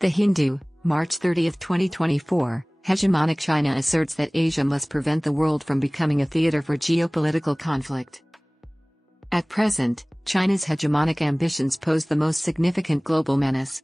The Hindu, March 30, 2024, hegemonic China asserts that Asia must prevent the world from becoming a theater for geopolitical conflict. At present, China's hegemonic ambitions pose the most significant global menace.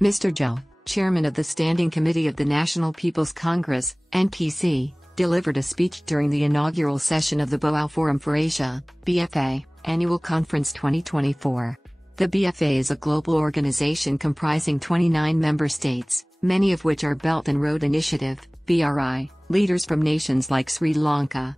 Mr. Zhao, chairman of the Standing Committee of the National People's Congress, NPC, delivered a speech during the inaugural session of the Boao Forum for Asia, BFA, Annual Conference 2024. The BFA is a global organization comprising 29 member states, many of which are Belt and Road Initiative, BRI, leaders from nations like Sri Lanka.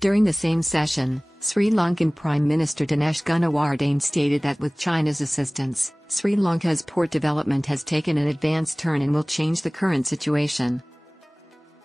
During the same session, Sri Lankan Prime Minister Dinesh Gunawardena stated that with China's assistance, Sri Lanka's port development has taken an advanced turn and will change the current situation.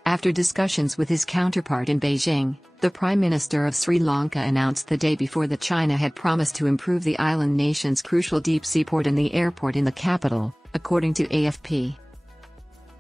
After discussions with his counterpart in Beijing, the Prime Minister of Sri Lanka announced the day before that China had promised to improve the island nation's crucial deep sea port and the airport in the capital, according to AFP.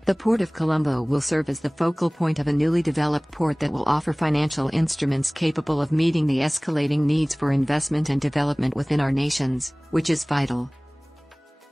The Port of Colombo will serve as the focal point of a newly developed port that will offer financial instruments capable of meeting the escalating needs for investment and development within our nations, which is vital.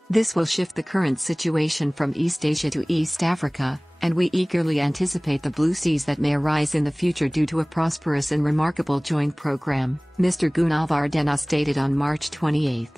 This will shift the current situation from East Asia to East Africa, and we eagerly anticipate the blue seas that may arise in the future due to a prosperous and remarkable joint program, Mr. Gunawardena stated on March 28.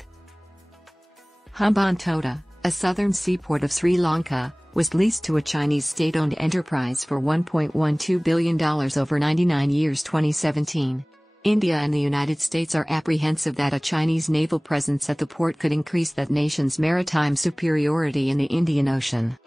Hambantota, a southern seaport of Sri Lanka, was leased to a Chinese state-owned enterprise for $1.12 billion over 99 years 2017. India and the United States are apprehensive that a Chinese naval presence at the port could increase that nation's maritime superiority in the Indian Ocean.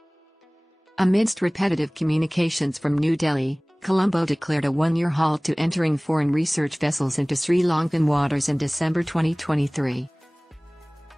Amidst repetitive communications from New Delhi, Colombo declared a one-year halt to entering foreign research vessels into Sri Lankan waters in December 2023.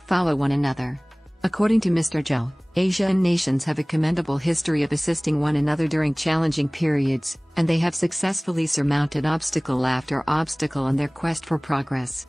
Follow one another. According to Mr. Zhao, Asia and nations have a commendable history of assisting one another during challenging periods, and they have successfully surmounted obstacle after obstacle in their quest for progress.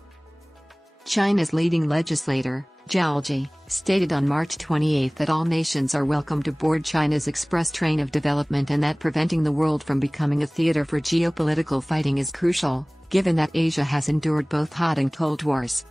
China's leading legislator, Zhao Leji, stated on March 28 that all nations are welcome to board China's express train of development and that preventing the world from becoming a theater for geopolitical fighting is crucial, given that Asia has endured both hot and cold wars.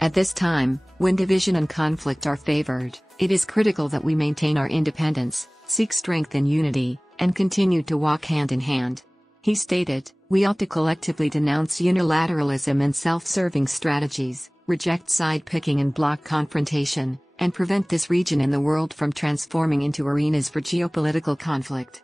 At this time, when division and conflict are favored, it is critical that we maintain our independence, seek strength and unity, and continue to walk hand in hand. He stated, We ought to collectively denounce unilateralism and self serving strategies, reject side picking and block confrontation, and prevent this region and the world from transforming into arenas for geopolitical conflict.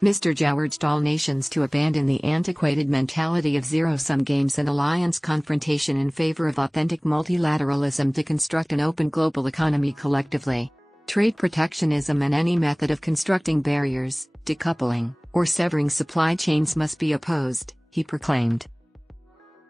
Mr. Zhao urged all nations to abandon the antiquated mentality of zero sum games and alliance confrontation in favor of authentic multilateralism to construct an open global economy collectively. Trade protectionism and any method of constructing barriers, decoupling, or severing supply chains must be opposed, he proclaimed.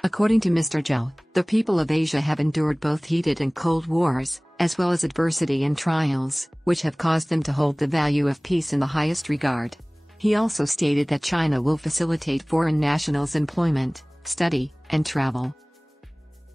According to Mr. Zhao, the people of Asia have endured both heated and cold wars, as well as adversity and trials, which have caused them to hold the value of peace in the highest regard. He also stated that China will facilitate foreign nationals' employment, study, and travel.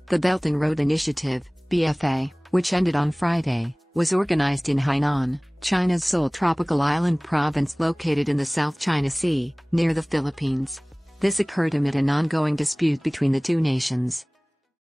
The Belt and Road Initiative, BFA, which ended on Friday, was organized in Hainan, China's sole tropical island province located in the South China Sea, near the Philippines. This occurred amid an ongoing dispute between the two nations.